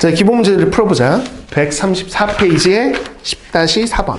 자, 기본 문제를 풀어보자. 134페이지에 10-4번.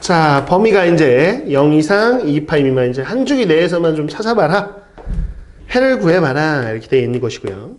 자, 범위가 이제 0 이상 2 파이 미만 이제 한 주기 내에서만 좀 찾아봐라. 해를 구해봐라. 이렇게 되어 있는 것이고요.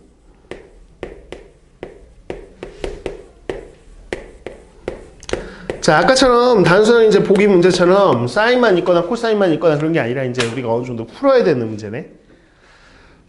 자, 아까처럼 단순한 이제 보기 문제처럼 사인만 있거나 코사인만 있거나 그런 게 아니라 이제 우리가 어느 정도 풀어야 되는 문제네.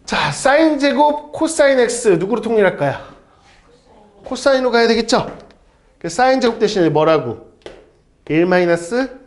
자, 사인 제곱 코사인 x 누구로 통일할까요? 코사인으로 가야 되겠죠? 그 사인 제곱 대신에 뭐라고? 1 마이너스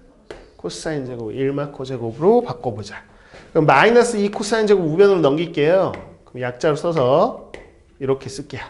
코사인 제곱 1마 코 제곱으로 바꿔보자. 그럼 마이너스 2 코사인 제곱 우변으로 넘길게요. 그럼 약자로 써서 이렇게 쓸게요.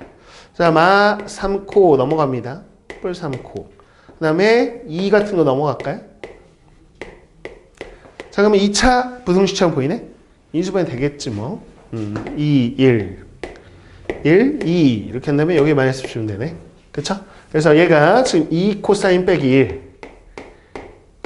자, 마 3코 넘어갑니다. 뿔 3코. 그 다음에 2 같은 거 넘어갈까요? 자, 그러면 2차 부등식처럼 보이네? 인수분해 되겠지 뭐. 음, 2, 1, 1, 2 이렇게 한 다음에 여기 마이너스 주면 되네. 그쵸? 그래서 얘가 지금 2 코사인 빼기 1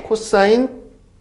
코사인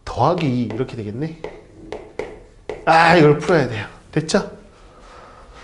더하기 2 이렇게 되겠네. 아 이걸 풀어야 돼요. 됐죠?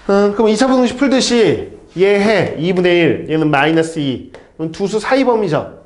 음, 그럼 2차 부등식 풀듯이 얘 해 2분의 1 얘는 마이너스 2 그럼 두수 사이 범위죠.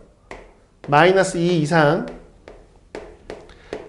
마이너스 2 이상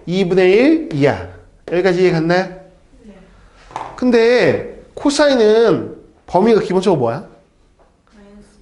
2분의 1 이하 여기까지 이해 갔나요? 근데 코사인은 범위가 기본적으로 뭐야?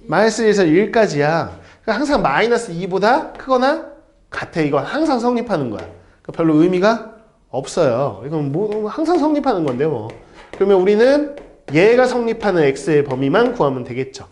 마이너스 1에서 1까지야. 그러니까 항상 마이너스 2보다 크거나 같아. 이건 항상 성립하는 거야. 그러니까 별로 의미가 없어요. 이건 뭐 항상 성립하는 건데 뭐. 그러면 우리는 얘가 성립하는 x의 범위만 구하면 되겠죠.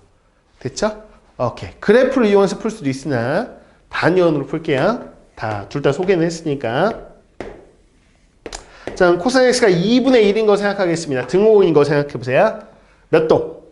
됐죠? 오케이. 그래프를 이용해서 풀 수도 있으나 단위원으로 풀게요. 다 둘 다 소개는 했으니까. 자, 코사인 x가 2분의 1인 거 생각하겠습니다. 등호인 거 생각해 보세요. 몇 도?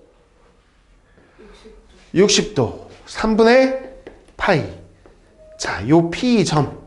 60도. 3분의 파이. 자, 요 P 점.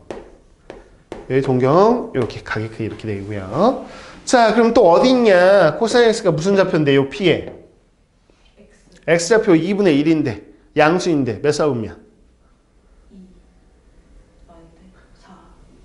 여기 동경 이렇게 가격이 이렇게 되고요. 자, 그럼 또 어디 있냐? 코사인 x가 무슨 좌표인데 요 P에? x 좌표 2분의 1인데 양수인데 몇 사분면?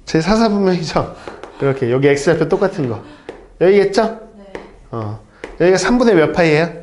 제 사사분면이죠. 이렇게 여기 x 좌표 똑같은 거. 여기겠죠? 네. 어. 여기가 3분의 몇 파이예요?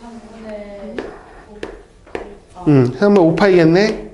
3분의 음, 그러면 5파이겠네?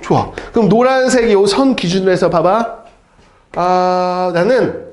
좋아. 그럼 노란색 요선 기준으로 해서 봐봐. 아, 나는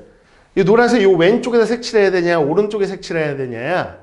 이 노란색 요 왼쪽에다 색칠해야 되냐, 오른쪽에 색칠해야 되냐야.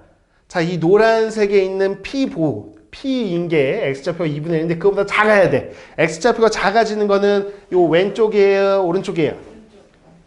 자, 이 노란색에 있는 P 보, P인 게 X좌표가 2분의 1인데 그거보다 작아야 돼. X좌표가 작아지는 거는 요 왼쪽이에요, 오른쪽이에요?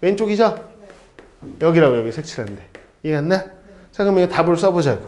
왼쪽이죠? 여기라고 여기 색칠한대. 이해갔나? 자, 그럼 이거 답을 써보자고.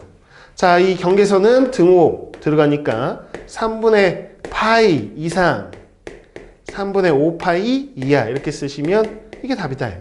자, 이 경계선은 등호 들어가니까 3분의 파이 이상 3분의 5파이 이하 이렇게 쓰시면 이게 답이다.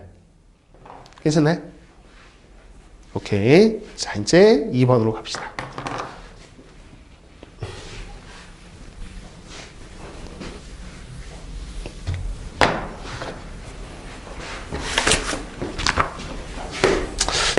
괜찮나요? 오케이. 자, 이제 2번으로 갑시다.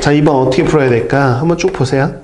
자, 2번 어떻게 풀어야 될까? 한번 쭉 보세요.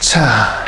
자,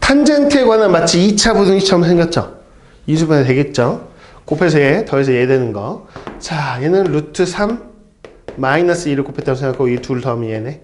탄젠트에 관한 마치 2차 부등식처럼 생겼죠? 이수분해 되겠죠? 곱해서 얘, 더해서 얘 되는 거. 자, 얘는 루트 3 마이너스 2를 곱했다고 생각하고 이 둘 더하면 얘네.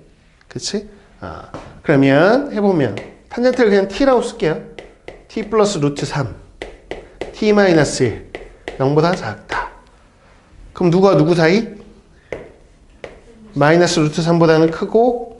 그치? 아, 그러면 해보면 탄젠트를 그냥 t라고 쓸게요. t 플러스 루트 3 t 마이너스 1 0보다 작다. 그럼 누가 누구 사이? 마이너스 루트 3보다는 크고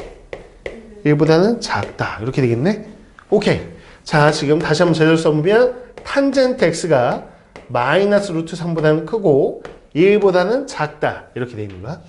1보다는 작다. 이렇게 되겠네? 오케이. 자, 지금 다시 한번 제대로 써보면 탄젠트 x가 마이너스 루트 3보다는 크고 1보다는 작다. 이렇게 되어 있는 거야.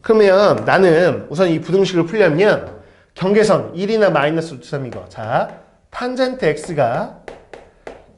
그러면 나는 우선 이 부등식을 풀려면 경계선 1이나 마이너스 루트 3이거. 자, 탄젠트 x가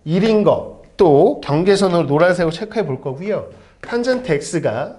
1인 거. 또 경계선으로 노란색으로 체크해 볼 거고요. 탄젠트 x가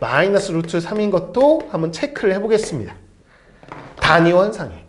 마이너스 루트 3인 것도 한번 체크를 해보겠습니다. 단위원 상에.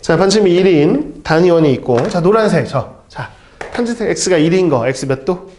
자, 반침이 1인 단위원이 있고, 자, 노란색, 저. 자, 탄젠트 x가 1인 거, x 몇 도?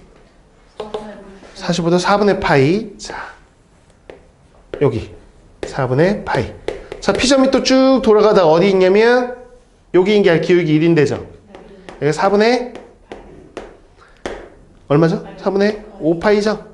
45도 4분의 파이. 자, 여기. 4분의 파이. 자, P점이 또 쭉 돌아가다 어디 있냐면 여기 인 게 기울기 1인데죠. 여기 4분의 얼마죠? 4분의 5파이죠?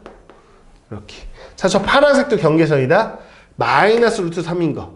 이렇게. 자, 저 파란색도 경계선이다. 마이너스 루트 3인 거.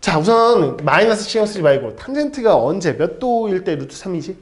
자, 우선 마이너스 신경 쓰지 말고 탄젠트가 언제 몇 도일 때 루트 3이지?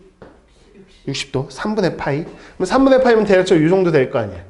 60도. 3분의 파이. 그럼 3분의 파이면 대략적으로 이 정도 될 거 아니야.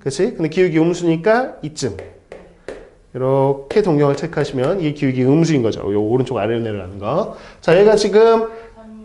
그렇지? 근데 기울기 음수니까 이쯤. 이렇게 동경을 체크하시면 이게 기울기 음수인 거죠. 요 오른쪽 아래로 내려가는 거. 자, 얘가 지금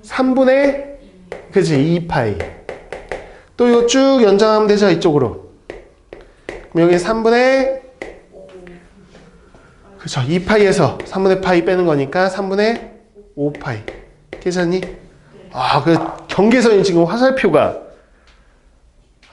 3분의 그치 2파이. 또 요 쭉 연장하면 되죠. 이쪽으로. 그럼 여기 3분의 그쵸 2파이에서 3분의 파이 빼는 거니까 3분의 5파이. 계산이? 아, 그 경계선이 지금 화살표가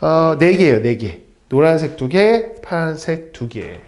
어, 4개예요. 4개. 노란색 2개, 파란색 2개.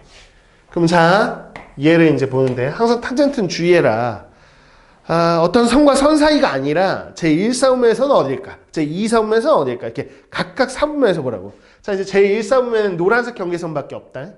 그럼 자, 얘를 이제 보는데 항상 탄젠트는 주의해라. 아, 어떤 선과 선 사이가 아니라 제1사분면에서는 어딜까? 제2사분면에서는 어딜까? 이렇게 각각 사분면에서 보라고. 자, 이제 제1사분면은 노란색 경계선밖에 없다.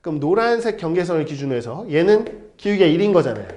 그럼 노란색 경계선을 기준으로 해서 얘는 기울기가 1인 거잖아요.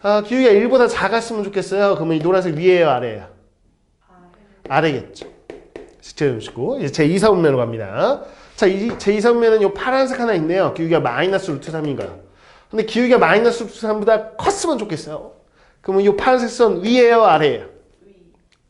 아, 기울기가 1보다 작았으면 좋겠어요. 그러면 이 노란색 위에요, 아래예요? 아래겠죠. 지켜주시고 이제 제2사분면으로 갑니다. 자, 이 제2사분면은 요 파란색 하나 있네요. 기울기가 마이너스 루트 3인 거예요. 근데 기울기가 마이너스 루트 3보다 컸으면 좋겠어요. 그러면 요 파란색 선 위에요, 아래예요?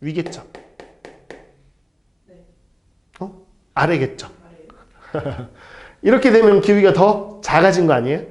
위 겠죠. 어? 아래겠죠. 이렇게 되면 기울기가 더 작아진 거 아니에요?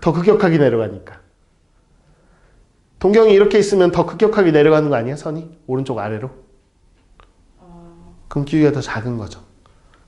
더 급격하게 내려가니까. 동경이 이렇게 있으면 더 급격하게 내려가는 거 아니야? 선이? 오른쪽 아래로? 그럼 기울기가 더 작은 거죠.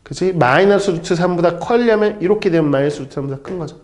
그치? 마이너스 루트 3보다 커려면 이렇게 되면 마이너스 루트 3보다 큰 거죠.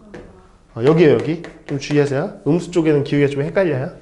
어, 여기에요, 여기. 좀 주의하세요. 음수 쪽에는 기울기가 좀 헷갈려요.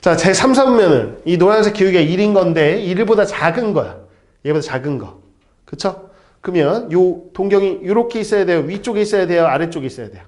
자, 제 3, 4분면은 이 노란색 기울기가 1인 건데 1보다 작은 거야. 얘보다 작은 거. 그쵸? 그러면 요 동경이 이렇게 있어야 돼요? 위쪽에 있어야 돼요? 아래쪽에 있어야 돼요?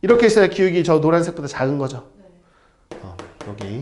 이렇게 있어야 기울기 저 노란색보다 작은 거죠. 어, 여기.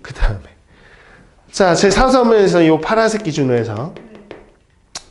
그 다음에. 자, 제 4사분면에서 이 파란색 기준으로 해서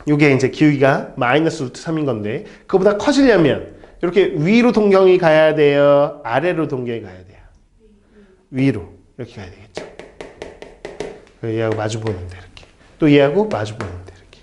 요게 이제 기울기가 마이너스 루트 3인 건데 그보다 커지려면 이렇게 위로 동경이 가야 돼요? 아래로 동경이 가야 돼요? 위로. 이렇게 가야 되겠죠. 얘하고 마주 보는데 이렇게. 또 얘하고 마주 보는데 이렇게.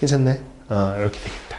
괜찮네? 어, 이렇게 되겠다.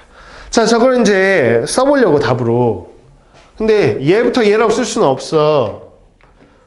자, 저걸 이제 써보려고 답으로. 근데 얘부터 얘라고 쓸 수는 없어.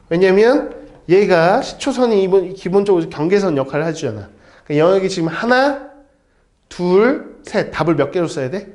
왜냐면 얘가 시초선이 기본적으로 경계선 역할을 해주잖아. 그러니까 영역이 지금 하나, 둘, 셋. 답을 몇 개로 써야 돼?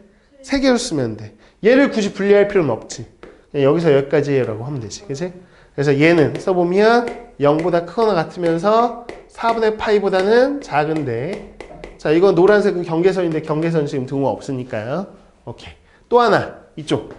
세 개로 쓰면 돼. 얘를 굳이 분리할 필요는 없지. 여기서 여기까지라고 하면 되지. 그치? 그래서 얘는 써보면 0보다 크거나 같으면서 4분의 파이보다는 작은데 자 이건 노란색은 경계선인데 경계선 지금 등호 없으니까요. 오케이. 또 하나 이쪽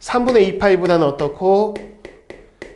3분의 2 파이보다는 어떻고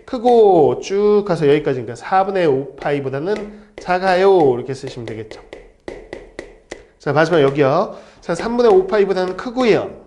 크고 쭉 가서 여기까지니까 4분의 5 파이보다는 작아요 이렇게 쓰시면 되겠죠. 자 마지막 여기요. 자 3분의 5 파이보다는 크고요.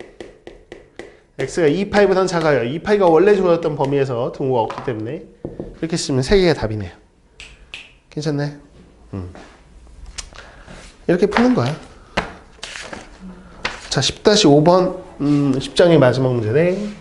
x가 2파이보다는 작아요. 2파이가 원래 주어졌던 범위에서 등호가 없기 때문에 이렇게 쓰면 3개가 답이네요. 괜찮네? 음. 이렇게 푸는 거야. 자, 10-5번 음, 10장의 마지막 문제네.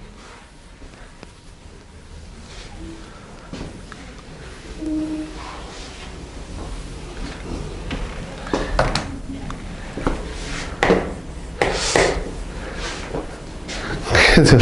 그래서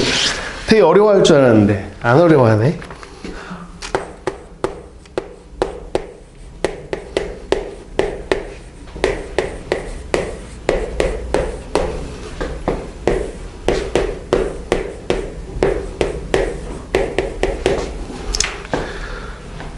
되게 어려워할 줄 알았는데 안 어려워하네.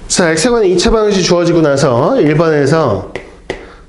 자, 엑세관의 2차 방식이 주어지고 나서 1번에서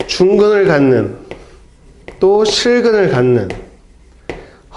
중근을 갖는 또 실근을 갖는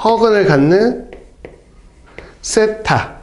허근을 갖는 세타를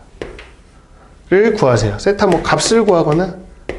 구하세요. 세타 뭐 값을 구하거나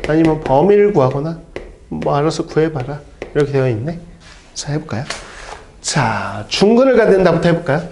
아니면 범위를 구하거나 뭐 알아서 구해봐라. 이렇게 되어 있네. 자, 해볼까요? 자, 중근을 갖는다부터 해볼까요?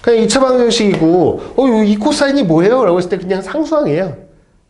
그냥 2차 방정식이고, 어, 이 코사인이 뭐예요? 라고 했을 때 그냥 상수항이에요.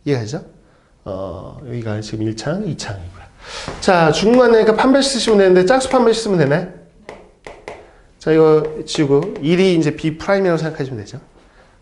이해가죠? 어, 여기가 지금 1창, 2창이고요. 자, 중간에 그 판별식 쓰시면 되는데 짝수 판별식 쓰면 되나요? 자, 이거 지우고 1이 이제 B 프라임이라고 생각하시면 되죠.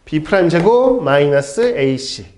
B 프라임 제곱 마이너스 AC.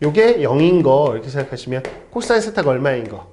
요게 0인 거 이렇게 생각하시면 코사인 세타가 얼마인 거?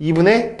2분의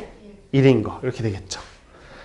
1인 거 이렇게 되겠죠.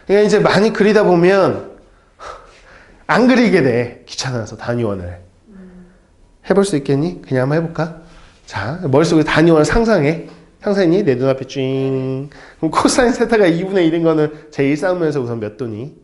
그러니까 이제 많이 그리다 보면 안 그리게 돼. 귀찮아서 단위원을. 해볼 수 있겠니? 그냥 한번 해볼까? 자, 머릿속에 단위원을 상상해. 상상했니? 내 눈앞에 쭉. 그럼 코사인 세타가 2분의 1인 거는 제일 싸우면서 우선 몇 도니?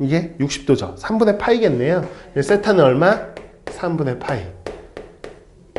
이게 60도죠. 3분의 파이겠네요. 세타는 얼마? 3분의 파이.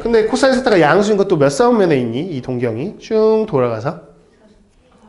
근데 코사인 세타가 양수인 것도 몇 사분면에 있니? 이 동경이 쭉 돌아가서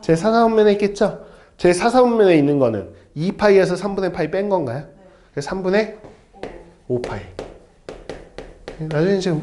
제 4사분면에 있겠죠? 제 4사분면에 있는 거는 2파이에서 3분의 파이 뺀 건가요? 그래서 3분의 5파이. 나중에 이제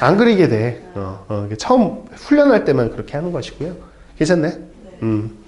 안 그리게 돼. 어, 어, 처음 훈련할 때만 그렇게 하는 것이고요. 괜찮네? 음.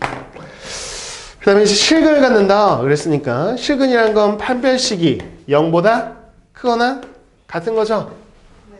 그 다음에 실근을 갖는다. 그랬으니까 실근이라는 건 판별식이 0보다 크거나 같은 거죠?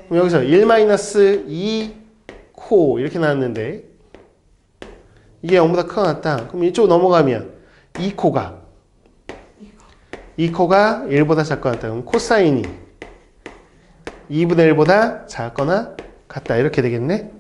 그럼 여기서 1-2 코 이렇게 나왔는데 이게 0보다 크거나 같다. 그럼 이쪽 넘어가면 2코가 2코가 1보다 작거나 같다. 그럼 코사인이 2분의 1보다 작거나 같다. 이렇게 되겠네.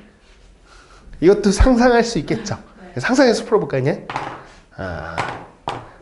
이것도 상상할 수 있겠죠. 상상해서 풀어볼까, 이제? 아.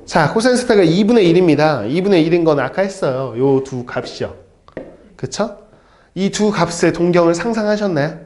자, 코사인 스타가 2분의 1입니다. 2분의 1인 건 아까 했어요. 요 두 값이죠. 그쵸? 이 두 값의 동경을 상상하셨나요?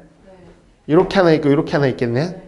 이렇게 하나 있고 이렇게 하나 있겠네.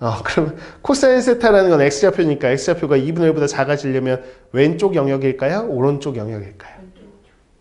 어, 그럼 코사인 세타라는 건 x좌표니까 x좌표가 2분의 1보다 작아지려면 왼쪽 영역일까요? 오른쪽 영역일까요?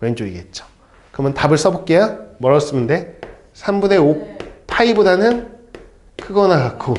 왼쪽이겠죠. 그러면 답을 써볼게요. 뭐라고 쓰면 돼? 3분의 5 파이보다는 크거나 같고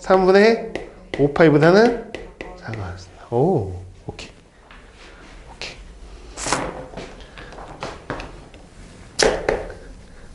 3분의 5 파이보다는 작아. 오, 오케이. 오케이.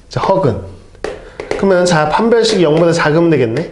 자, 허근. 그러면 자, 판별식이 0보다 작으면 되겠네?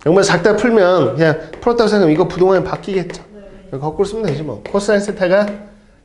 0보다 작다 풀면 그냥 풀었다고 생각하면 이거 부동안이 바뀌겠죠? 거꾸로 쓰면 되지 뭐. 코사인 세타가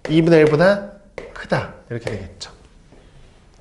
2분의 1보다 크다. 이렇게 되겠죠.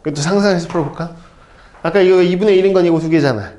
그것도 상상해서 풀어볼까? 아까 이거 2분의 1인 건 이거 두 개잖아.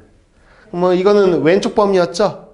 뭐 이거는 왼쪽 범위였죠?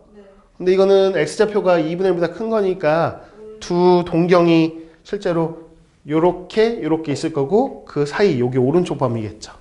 근데 이거는 x좌표가 2분의 1보다 큰 거니까 두 동경이 실제로 요렇게 요렇게 있을 거고 그 사이 요게 오른쪽 범위겠죠.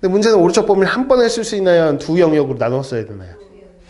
근데 문제는 오른쪽 범위를 한 번에 쓸 수 있나요? 두 영역으로 나눴어야 되나요?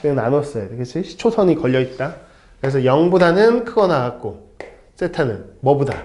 그냥 나눴어야 돼. 그치? 시초선이 걸려 있다. 그래서 0보다는 크거나 같고 세타는 뭐보다?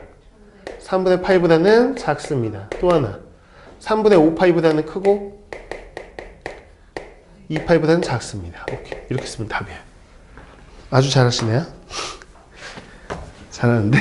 3분의 파이보다는 작습니다. 또 하나. 3분의 5 파이보다는 크고 2 파이보다는 작습니다. 오케이. 이렇게 쓰면 답이에요. 아주 잘하시네요. 잘하는데.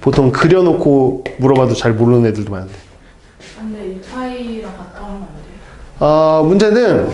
보통 그려놓고 물어봐도 잘 모르는 애들도 많은데. 근데 이 파이랑 같다 하면 안 돼요? 어, 문제는,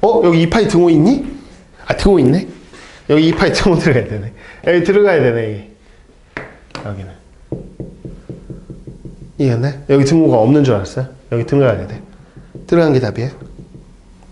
어, 여기 2파이 등호 있니? 아, 등호 있네? 여기 2파이 등호 들어가야 되네. 여기 들어가야 되네. 여기는. 이해했네? 여기 등호가 없는 줄 알았어요? 여기 들어가야 돼. 들어간 게 답이에요.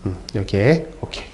음, 여기에. 오케이.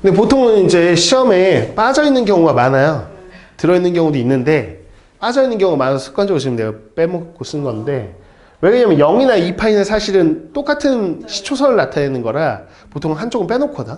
근데 보통은 이제 시험에 빠져있는 경우가 많아요. 들어있는 경우도 있는데, 빠져있는 경우가 많아서 습관적으로 지금 내가 빼먹고 쓴 건데, 왜냐면 0이나 2파이는 사실은 똑같은 시초선을 나타내는 거라 보통 한쪽은 빼놓거든.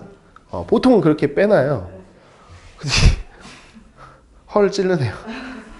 어, 보통은 그렇게 빼놔요. 헐 찔르네요.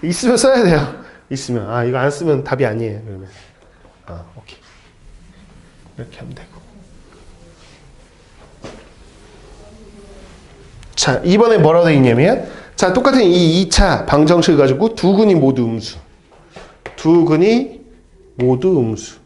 있으면 써야 돼요. 있으면 아 이거 안 쓰면 답이 아니에요. 그러면 아 오케이 이렇게 하면 되고. 자 이번에 뭐라고 돼 있냐면 자 똑같은 이 2차 방정식 가지고 두 근이 모두 음수. 두 근이 모두 음수.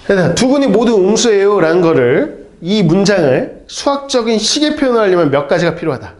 그래서 두 근이 모두 음수예요 라는 거를 이 문장을 수학적인 식의 표현을 하려면 몇 가지가 필요하다.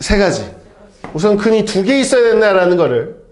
세 가지. 우선 근이 두 개 있어야 된다라는 거를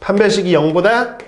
판별식이 0보다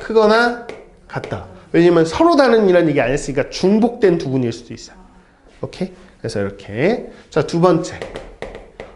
크거나 같다. 왜냐면 서로 다른 이라는 얘기 안 했으니까 중복된 두 근일 수도 있어요. 오케이? 그래서 이렇게. 자, 두 번째.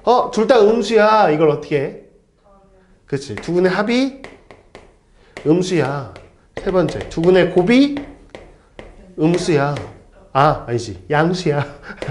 어, 둘 다 음수야. 이걸 어떻게 해? 그치. 두 근의 합이 음수야. 세 번째. 두 근의 곱이 음수야. 아, 아니지. 양수야.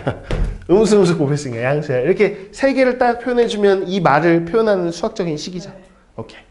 음수 음수 곱했으니까 양수야. 이렇게 세 개를 딱 표현해주면 이 말을 표현하는 수학적인 식이죠. 오케이.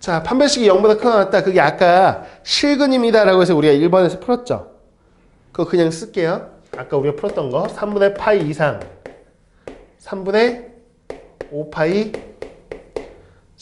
자, 판별식이 0보다 크거나 같다. 그게 아까 실근입니다라고 해서 우리가 1번에서 풀었죠. 그거 그냥 쓸게요. 아까 우리가 풀었던 거. 3분의 파이 이상. 3분의 5파이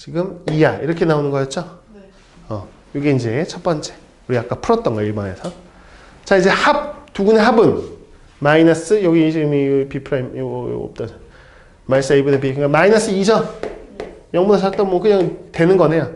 지금 2야. 이렇게 나오는 거였죠? 네. 어, 이게 이제 첫 번째. 우리 아까 풀었던 거 1번에서. 자, 이제 합, 두근의 합은 마이너스, 여기 지금 이 B 프라임, 요거, 요거 없다. 마이너스 A분의 B. 그러니까 마이너스 2죠? 0보다 작다 뭐 그냥 되는 거네요.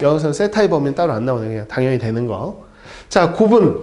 여기서 세타의 범위는 따로 안 나오네. 그냥 당연히 되는 거. 자, 곱은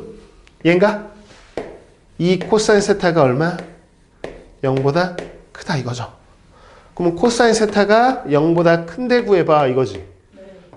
얘인가? 이 코사인 세타가 얼마? 0보다 크다 이거죠. 그러면 코사인 세타가 0보다 큰데 구해봐 이거지.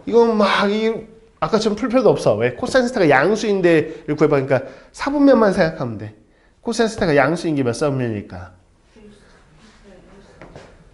이건 막 이 아까처럼 풀 필요도 없어. 왜? 코사인 세타가 양수인데 를 구해봐. 그러니까 사분면만 생각하면 돼. 코사인 세타가 양수인 게 몇 사분면일까?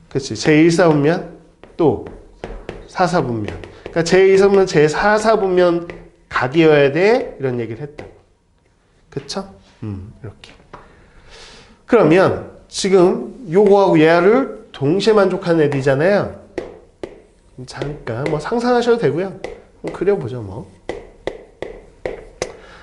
그렇지. 제1사분면 또 4사분면. 그러니까 제2사분면 제4사분면 각이어야 돼. 이런 얘기를 했다. 그쵸? 음, 이렇게. 그러면 지금 요거하고 얘를 동시에 만족하는 애들이잖아요. 잠깐 뭐 상상하셔도 되고요. 그려보죠 뭐.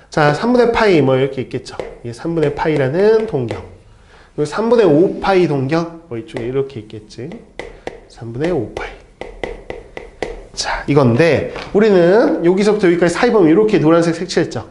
자, 3분의 파이 뭐 이렇게 있겠죠. 이게 3분의 파이라는 동경. 그리고 3분의 5파이 동경 뭐 이쪽에 이렇게 있겠지. 3분의 5파이. 자, 이건데 우리는 여기서부터 여기까지 사이범위 이렇게 노란색 색칠했죠.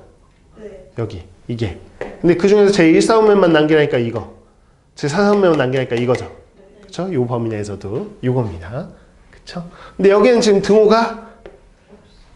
네. 여기 이게. 근데 그 중에서 제 1사분면만 남기라니까 이거. 제 4사분면만 남기라니까 이거죠. 그쵸? 요 범위 내에서도 요겁니다. 그쵸? 근데 여기는 지금 등호가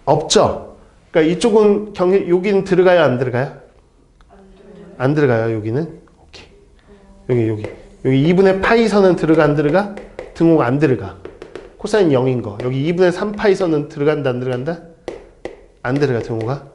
없죠. 그러니까 이쪽은 경 여기는 들어가요, 안 들어가요? 안 들어가요, 여기는. 오케이. 여기 여기 여기 2분의 파이 선은 들어가 안 들어가? 등호가 안 들어가. 코사인 0인 거. 여기 2분의 3 파이 선은 들어간다 안 들어간다? 안 들어가 등호가.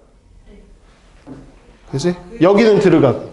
그지? 여기는 들어가고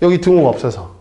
여기 등호가 없어서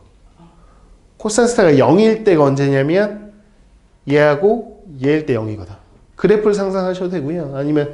코사인 스타가 0일 때가 언제냐면 얘하고 얘일 때 0이거든. 그래프를 상상하셔도 되고요. 아니면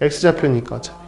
X좌표니까 어차피.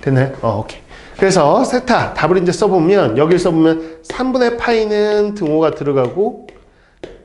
됐나요? 어, 오케이. 그래서 세타 답을 이제 써보면 여기를 써보면 3분의 파이는 등호가 들어가고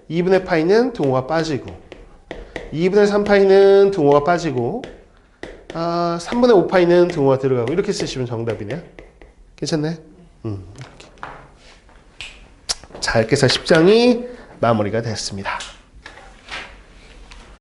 2분의 파이는 등호가 빠지고 2분의 3파이는 등호가 빠지고 아, 3분의 5파이는 등호가 들어가고 이렇게 쓰시면 정답이네요. 괜찮나요? 음. 자, 이렇게 해서 10장이 마무리가 됐습니다.